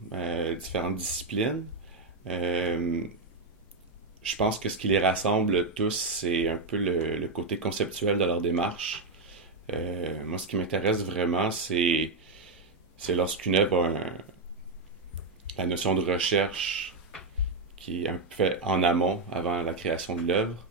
différentes disciplines je pense que ce qui les rassemble tous, c'est un peu le, côté conceptuel de leur démarche. Euh, moi, ce qui m'intéresse vraiment, c'est, c'est lorsqu'une œuvre a la notion de recherche qui est un peu fait en amont, avant la création de l'œuvre.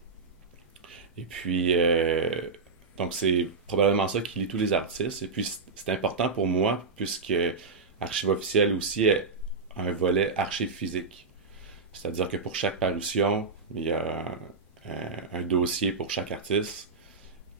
Et puis, euh, donc c'est probablement ça qui lie tous les artistes. Et puis, c'est important pour moi, puisque Archive officielle aussi est un volet archive physique. C'est-à-dire que pour chaque parution, il y a un, dossier pour chaque artiste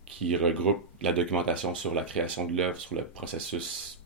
qui regroupe la documentation sur la création de l'œuvre, sur le processus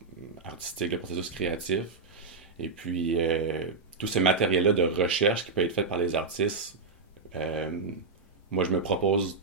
artistique, le processus créatif. Et puis, euh, tout ce matériel-là de recherche qui peut être fait par les artistes, euh, moi, je me propose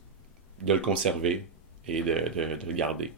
de le conserver et de, de le garder.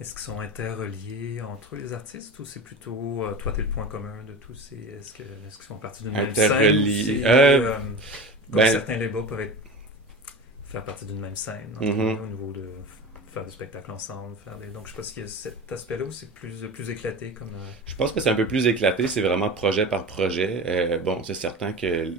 Est-ce qu'ils sont interreliés entre les artistes ou c'est plutôt euh, toi, tu es le point commun de tous ces. Est-ce qu'ils est font partie d'une même scène? Euh, euh, Comme ben certains labels peuvent faire partie d'une même scène mm-hmm. au niveau de faire des spectacles ensemble. Faire des... Donc je pense qu'il y a cet aspect-là où c'est plus, plus éclaté. comme. Je pense que c'est un peu plus éclaté, c'est vraiment projet par projet. bon, c'est certain que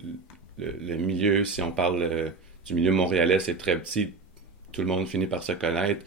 le, milieu, si on parle du milieu montréalais, c'est très petit. Tout le monde finit par se connaître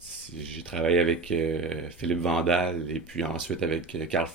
j'ai travaillé avec euh, Philippe Vandal et puis ensuite avec euh, Carl.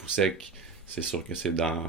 C'est sûr que c'est dans,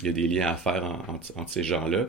Il y a des liens à faire entre ces gens-là.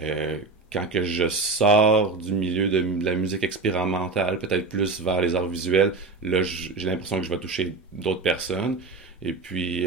Euh, quand que je sors du milieu de, la musique expérimentale, peut-être plus vers les arts visuels, là, j'ai l'impression que je vais toucher d'autres personnes. Et puis,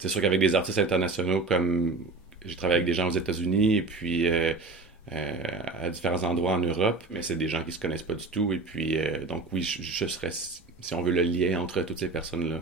c'est sûr qu'avec des artistes internationaux comme j'ai travaillé avec des gens aux États-Unis et puis euh, à différents endroits en Europe, mais c'est des gens qui se connaissent pas du tout. Et puis, euh, donc oui, je, serais, si on veut, le lien entre toutes ces personnes-là.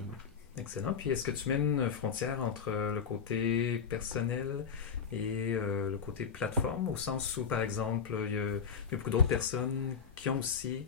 Excellent. Puis est-ce que tu mets une frontière entre le côté personnel et euh, le côté plateforme, au sens où, par exemple, il y a, beaucoup d'autres personnes qui ont aussi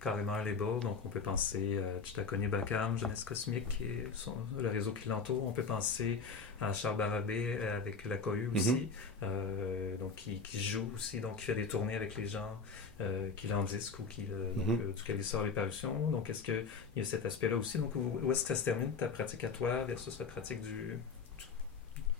carrément un label. Donc, on peut penser à Chitakoni Bakam, Jeunesse Cosmique, et le réseau qui l'entoure. On peut penser à Charles Barabé euh, avec la cohue mhm. aussi, euh, donc qui, joue aussi, donc qui fait des tournées avec les gens euh, qui l'en disque ou qui, donc, mhm. duquel il sort les parutions. Donc est-ce qu'il y a cet aspect-là aussi? Donc où, est-ce que ça se termine ta pratique à toi versus la pratique du,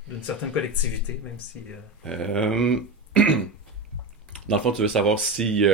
d'une certaine collectivité, même si. Dans le fond, tu veux savoir si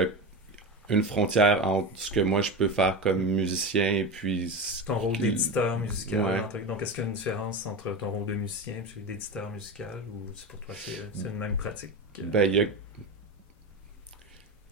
une frontière entre ce que moi je peux faire comme musicien et puis ton rôle d'éditeur musical donc est-ce qu'il y a une différence entre ton rôle de musicien et celui d'éditeur musical ou pour toi c'est une même pratique? Ben il y a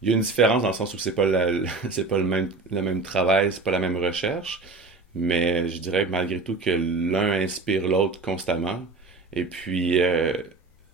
il y a une différence dans le sens où c'est pas c'est pas le même le même travail c'est pas la même recherche mais je dirais malgré tout que l'un inspire l'autre constamment. Et puis euh,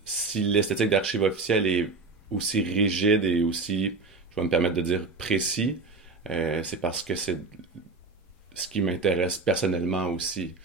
si l'esthétique d'archive officielle est aussi rigide et aussi je vais me permettre de dire précis, c'est parce que c'est ce qui m'intéresse personnellement aussi.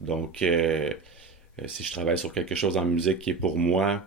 Donc, si je travaille sur quelque chose en musique qui est pour moi,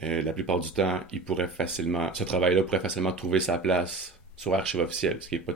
la plupart du temps, il pourrait facilement, ce travail-là pourrait facilement trouver sa place sur Archive officielle, ce qui n'est pas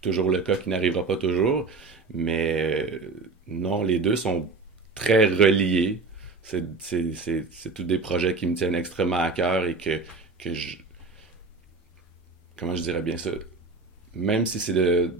toujours le cas, qui n'arrivera pas toujours. Mais non, les deux sont très reliés. C'est tous des projets qui me tiennent extrêmement à cœur et que, que je. Comment je dirais bien ça? Même si c'est de,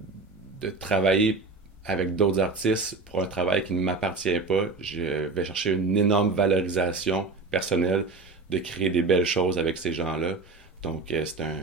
travailler avec d'autres artistes pour un travail qui ne m'appartient pas, je vais chercher une énorme valorisation personnelle de créer des belles choses avec ces gens-là. Donc, euh, c'est un,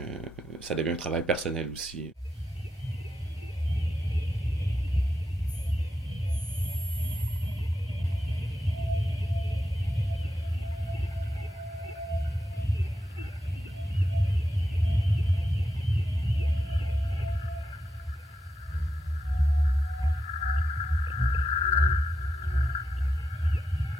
ça devient un travail personnel aussi.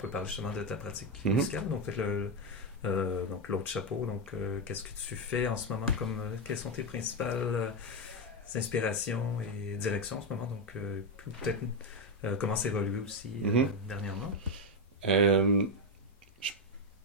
Peut parler justement de ta pratique mhm. musicale. Donc, le, euh, donc l'autre chapeau. Donc, euh, qu'est-ce que tu fais en ce moment comme euh, quelles sont tes principales inspirations et directions en ce moment? Donc, peut-être comment ça évolué aussi mhm. dernièrement?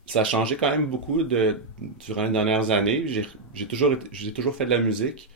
ça a changé quand même beaucoup de, durant les dernières années. J'ai toujours, j'ai toujours fait de la musique,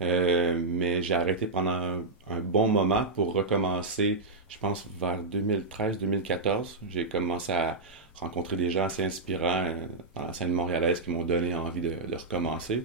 mais j'ai arrêté pendant un, bon moment pour recommencer je pense, vers 2013-2014, j'ai commencé à rencontrer des gens assez inspirants euh, dans la scène montréalaise qui m'ont donné envie de, recommencer.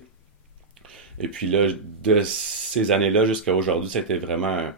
Et puis là, de ces années-là jusqu'à aujourd'hui, c'était vraiment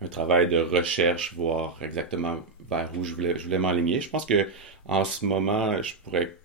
un, travail de recherche, voir exactement vers où je voulais, je voulais m'aligner. Je pense que en ce moment, je pourrais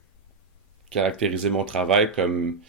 caractériser mon travail comme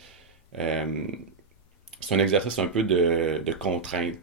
euh, c'est un exercice un peu de, de contrainte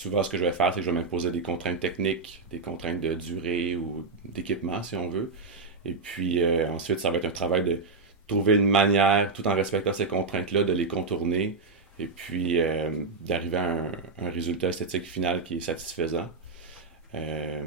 souvent, ce que je vais faire, c'est que je vais m'imposer des contraintes techniques, des contraintes de durée ou d'équipement, si on veut. Et puis euh, ensuite, ça va être un travail de trouver une manière, tout en respectant ces contraintes-là, de les contourner et puis euh, d'arriver à un, résultat esthétique final qui est satisfaisant. Euh,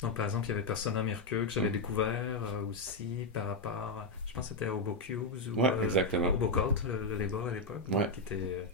Donc, par exemple, il y avait Persona Mercure que j'avais mm. découvert aussi par rapport, je pense que c'était Obocuse ou ouais, exactement. Obocult, le, le label à l'époque, qui, était,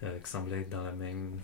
qui semblait être dans la même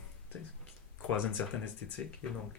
croiser une certaine esthétique. Et donc,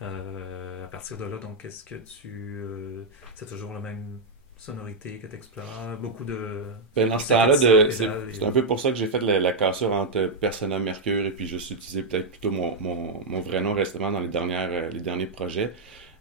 euh, à partir de là, donc, est-ce que tu. Euh, c'est toujours la même sonorité que tu explores Beaucoup de. Ben, dans ce temps-là, c'est un peu pour ça que j'ai fait la, cassure entre Persona Mercure et puis juste utiliser peut-être plutôt mon, mon, mon, vrai nom récemment dans les, dernières, euh, les derniers projets.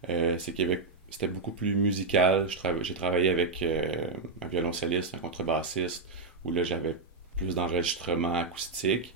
c'est qu'il c'était beaucoup plus musical. J'ai travaillé avec un violoncelliste, un contrebassiste, où là j'avais plus d'enregistrement acoustique.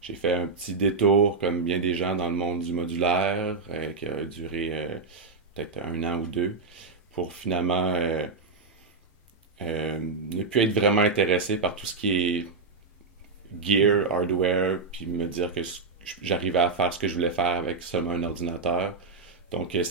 J'ai fait un petit détour, comme bien des gens dans le monde du modulaire, euh, qui a duré euh, peut-être un an ou deux, pour finalement euh, ne plus être vraiment intéressé par tout ce qui est gear, hardware, puis me dire que j'arrivais à faire ce que je voulais faire avec seulement un ordinateur. Donc, de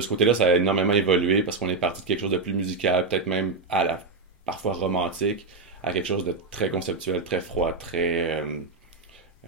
ce côté-là, ça a énormément évolué parce qu'on est parti de quelque chose de plus musical, peut-être même à la parfois romantique, à quelque chose de très conceptuel, très froid, très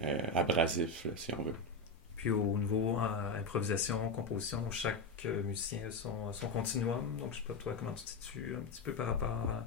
euh, abrasif, si on veut. Puis au niveau euh, improvisation, composition, chaque euh, musicien a son, son continuum. Donc, je sais pas, toi, comment tu te situes un petit peu par rapport à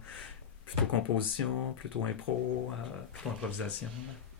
plutôt composition, plutôt impro, plutôt improvisation?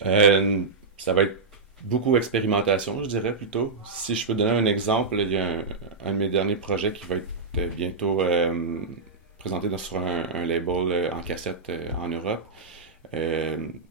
ça va être beaucoup expérimentation, je dirais plutôt. Si je peux donner un exemple, il y a un, de mes derniers projets qui va être bientôt présenté sur un, label en cassette en Europe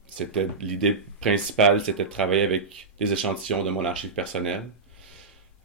c'était l'idée principale, c'était de travailler avec des échantillons de mon archive personnelle,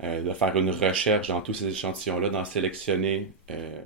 euh, de faire une recherche dans tous ces échantillons-là, d'en sélectionner euh,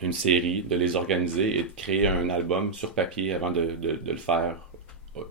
une série, de les organiser et de créer un album sur papier avant de, le faire, euh,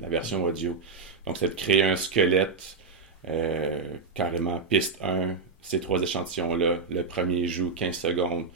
la version audio. Donc, c'est de créer un squelette, carrément piste 1, ces trois échantillons-là. Le premier joue 15 secondes,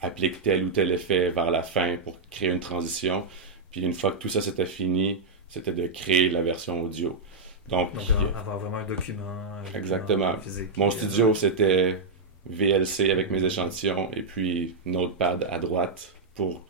applique tel ou tel effet vers la fin pour créer une transition. Puis une fois que tout ça c'était fini, c'était de créer la version audio. Donc, avoir vraiment un document, exactement. physique. Mon studio, c'était VLC avec mes échantillons et puis Notepad à droite pour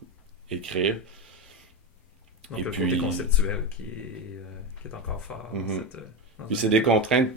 écrire. Donc et le puis, côté conceptuel qui est, euh, qui est encore fort. Mm puis c'est des contraintes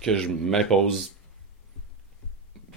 que je m'impose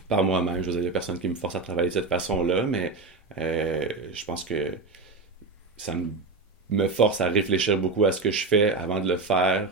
par moi-même. Je veux dire, il n'y a personne qui me force à travailler de cette façon-là, mais euh, je pense que ça me force à réfléchir beaucoup à ce que je fais avant de le faire.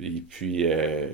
Et puis, euh,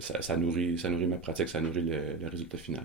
ça, nourrit, ça nourrit ma pratique, ça nourrit le résultat final.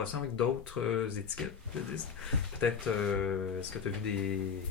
Avec d'autres euh, étiquettes de disques. Peut-être, euh, est-ce que tu as vu des,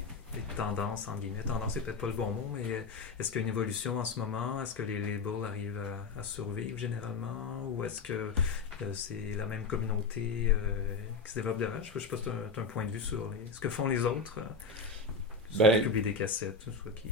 tendances, en guillemets, tendance c'est peut-être pas le bon mot, mais est-ce qu'il y a une évolution en ce moment? Est-ce que les labels arrivent à, survivre généralement? Ou est-ce que euh, c'est la même communauté qui se développe derrière? Je ne sais pas si tu as, un point de vue sur ce que font les autres, soit ben, qui publient des cassettes, soit qui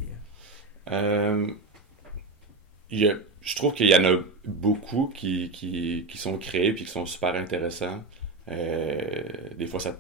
je trouve qu'il y en a beaucoup qui, qui, qui, sont créés et qui sont super intéressants. Euh, des fois, ça,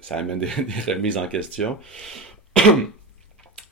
ça amène des, remises en question.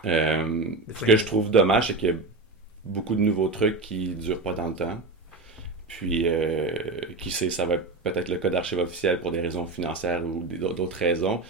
euh, ce que je trouve dommage, c'est qu'il y a beaucoup de nouveaux trucs qui ne durent pas dans le temps. Puis, euh, qui sait, ça va peut-être le cas d'archives officielles pour des raisons financières ou d'autres raisons.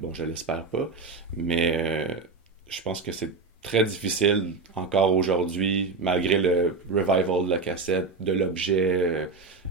Bon, je l'espère pas. Mais je pense que c'est très difficile encore aujourd'hui, malgré le revival de la cassette, de l'objet, euh,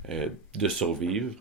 euh, de survivre.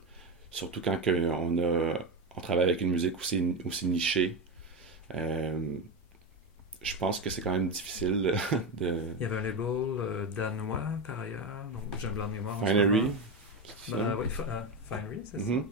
Surtout quand on, a, on travaille avec une musique aussi, aussi nichée. Euh, je pense que c'est quand même difficile de... Il y avait un label danois, par ailleurs, donc j'ai un blanc de mémoire. Finery. Ben, oui, Finery, c'est ça. Mm-hmm.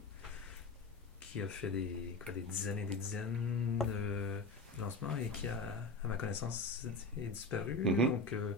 Qui a fait des, quoi, des dizaines et des dizaines de lancement et qui, a, à ma connaissance, est disparu. Mhm. Donc, euh,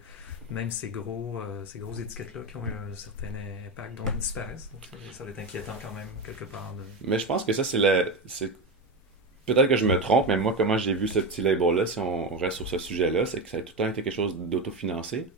même ces, gros, euh, ces grosses étiquettes-là qui ont eu un certain impact, donc disparaissent. Donc, ça va être inquiétant quand même, quelque part. Mais je pense que ça, c'est la. Peut-être que je me trompe, mais moi, comment j'ai vu ce petit label-là, si on reste sur ce sujet-là, c'est que ça a tout le temps été quelque chose d'autofinancé.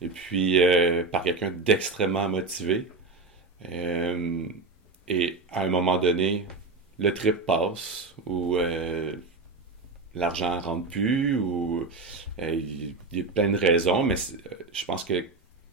Et puis, euh, par quelqu'un d'extrêmement motivé. et à un moment donné, le trip passe, ou l'argent rentre plus ou euh, il y a plein de raisons, mais euh, je pense que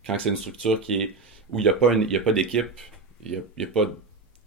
quand c'est une structure qui est où il n'y a pas, a pas d'équipe, il n'y a, pas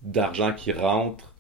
d'argent qui rentre,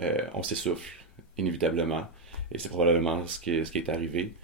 euh, on s'essouffle, inévitablement. Et c'est probablement ce qui est, ce qui est arrivé.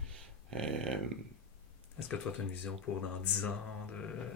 Est-ce que toi, tu as une vision pour dans 10 ans de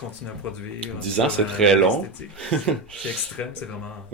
continuer à produire 10 ans, c'est très long. c'est extrême, c'est vraiment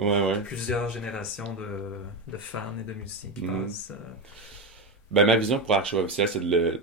plusieurs générations de, de, fans et de musiciens qui mm. passent. Euh. Ben, ma vision pour Archive officiel, c'est de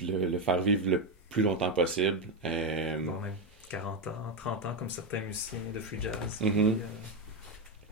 le, le, faire vivre le plus longtemps possible. Euh... Bon, même 40 ans, 30 ans, comme certains musiciens de free jazz mm-hmm. euh,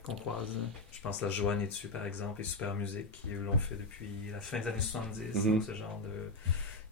qu'on croise. Je pense à Joanne dessus par exemple, et Super Musique, qui l'ont fait depuis la fin des années 70. Mm-hmm. Donc, ce genre de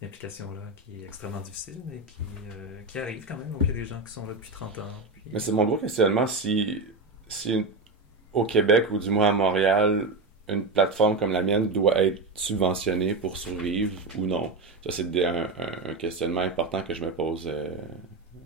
implication-là qui est extrêmement difficile, mais qui, euh, qui, arrive quand même. Donc, il y a des gens qui sont là depuis 30 ans. Mais c'est mon gros questionnement si, si au Québec ou du moins à Montréal, une plateforme comme la mienne doit être subventionnée pour survivre ou non. Ça, c'est un, questionnement important que je me pose euh,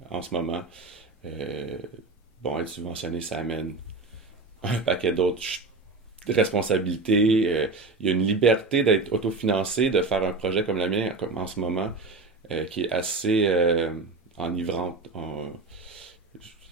en ce moment. Euh, bon, être subventionné, ça amène un paquet d'autres responsabilité, euh, il y a une liberté d'être autofinancé, de faire un projet comme le mien comme en ce moment, euh, qui est assez euh, enivrante.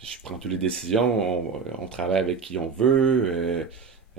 je prends toutes les décisions, on, travaille avec qui on veut.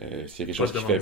A quelque chose qui fait.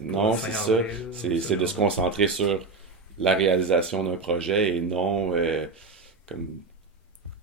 non, c'est ça. C'est de se concentrer sur la réalisation d'un projet et non comme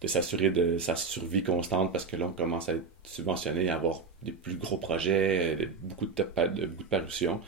de s'assurer de sa survie constante parce que là, on commence à être subventionné, à avoir des plus gros projets, beaucoup de, de, beaucoup de parutions.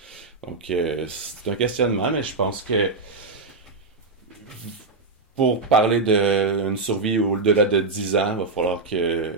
Donc, euh, c'est un questionnement, mais je pense que pour parler d'une survie au-delà de 10 ans, il va falloir que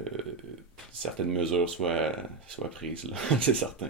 certaines mesures soient, soient prises, c'est certain.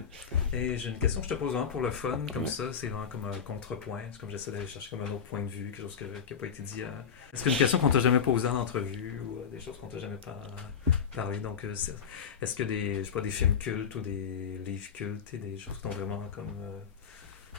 Et j'ai une question que je te pose vraiment pour le fun, comme ça, c'est vraiment comme un contrepoint. C'est comme j'essaie d'aller chercher comme un autre point de vue, quelque chose qui n'a pas été dit. Est-ce qu'une question qu'on t'a jamais posée en entrevue ou euh, des choses qu'on t'a jamais parlé? Donc, euh, est-ce que des, je sais pas, des films cultes ou des livres cultes et des choses qui t'ont vraiment comme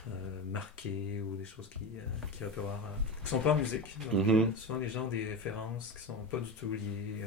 euh, marqué ou des choses qui, qui, avoir, qui sont pas en musique? Donc, mm-hmm. Souvent, les gens ont des références qui sont pas du tout liées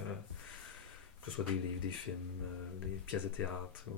ce soit des livres, des films, euh, des pièces de théâtre. Euh,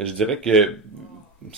euh. Je dirais que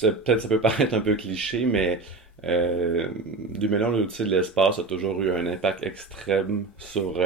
peut-être ça peut paraître un peu cliché, mais euh, 2001, l'outil de l'espace a toujours eu un impact extrême sur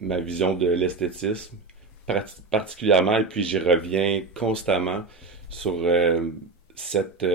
ma vision de l'esthétisme, particulièrement, et puis j'y reviens constamment sur cette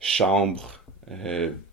chambre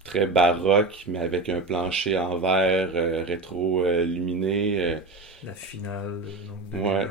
très baroque, mais avec un plancher en verre euh, rétro-luminé. Euh. La finale. Donc, ouais.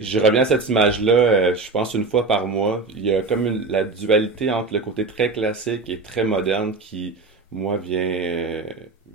Je reviens à cette image-là, je pense une fois par mois. Il y a comme la dualité entre le côté très classique et très moderne qui, moi, vient,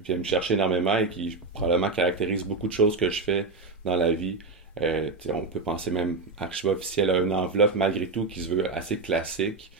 vient me chercher énormément et qui probablement caractérise beaucoup de choses que je fais dans la vie. on peut penser même archive officiel à une enveloppe malgré tout qui se veut assez classique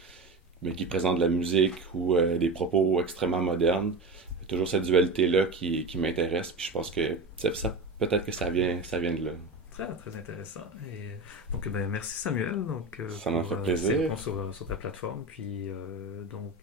mais qui présente de la musique ou euh, des propos extrêmement modernes. toujours cette dualité-là qui, qui m'intéresse, puis je pense que ça, peut-être que ça vient, ça vient de là. Très, très intéressant. Et, donc, ben, merci Samuel. Donc, euh, ça m'a fait euh, plaisir. Sur, sur, ta plateforme. Puis, donc,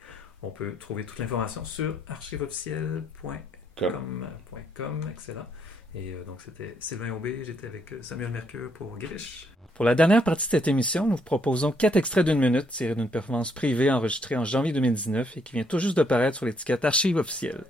on peut trouver toute l'information sur archiveofficiel.com. Excellent. Et euh, donc, c'était Sylvain Aubé, j'étais avec euh, Samuel Mercure pour Grish. Pour la dernière partie de cette émission, nous vous proposons quatre extraits d'une minute tirés d'une performance privée enregistrée en janvier 2019 et qui vient tout juste de paraître sur l'étiquette Archive officielle.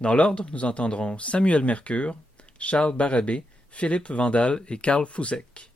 Dans l'ordre, nous entendrons Samuel Mercure, Charles Barabé, Philippe Vandal et Karl Fouzek.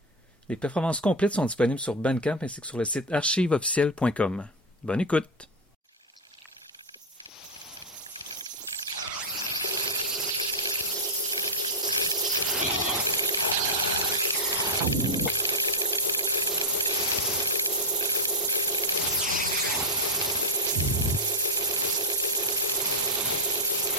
Les performances complètes sont disponibles sur Bandcamp ainsi que sur le site archiveofficiel.com. Bonne écoute!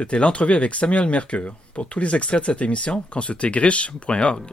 C'était l'entrevue avec Samuel Mercure. Pour tous les extraits de cette émission, consultez griche.org.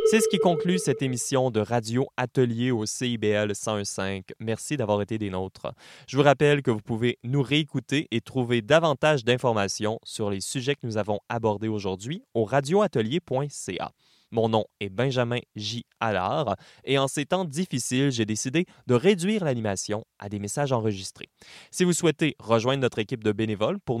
C'est ce qui conclut cette émission de Radio Atelier au CIBL 101.5. Merci d'avoir été des nôtres. Je vous rappelle que vous pouvez nous réécouter et trouver davantage d'informations sur les sujets que nous avons abordés aujourd'hui au radioatelier.ca. Mon nom est Benjamin J. Allard et en ces temps difficiles, j'ai décidé de réduire l'animation à des messages enregistrés. Si vous souhaitez rejoindre notre équipe de bénévoles pour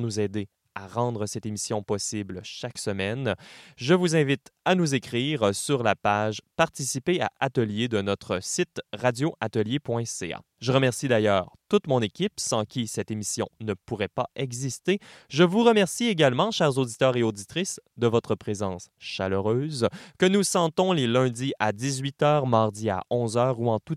nous aider à rendre cette émission possible chaque semaine, je vous invite à nous écrire sur la page Participer à Atelier de notre site radioatelier.ca. Je remercie d'ailleurs toute mon équipe sans qui cette émission ne pourrait pas exister. Je vous remercie également, chers auditeurs et auditrices, de votre présence chaleureuse que nous sentons les lundis à 18h, mardi à 11h ou en tout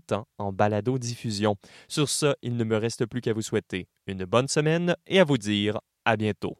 temps en balado-diffusion. Sur ce, il ne me reste plus qu'à vous souhaiter une bonne semaine et à vous dire à bientôt.